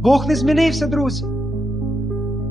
Бог не змінився, друзі.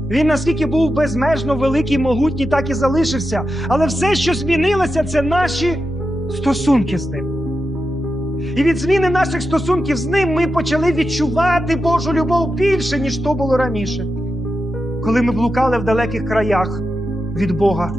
Він наскільки був безмежно великий, могутній, так і залишився. Але все, що змінилося, це наші стосунки з ним. І від зміни наших стосунків з ним ми почали відчувати Божу любов більше, ніж то було раніше. Коли ми блукали в далеких краях від Бога.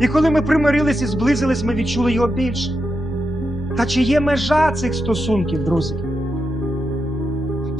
І коли ми примирились і зблизились, ми відчули його більше. Та чи є межа цих стосунків, друзі?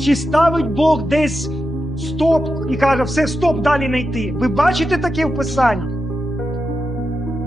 Чи ставить Бог десь стоп і каже, все, стоп, далі не йти? Ви бачите таке в Писанні?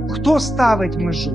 Хто ставить межу?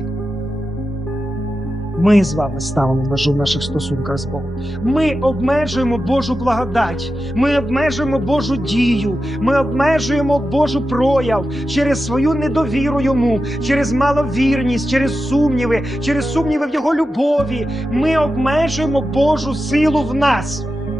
Ми з вами ставимо межу в наших стосунках з Богом. Ми обмежуємо Божу благодать, ми обмежуємо Божу дію, ми обмежуємо Божу прояв через свою недовіру йому, через маловірність, через сумніви, через сумніви в його любові. Ми обмежуємо Божу силу в нас.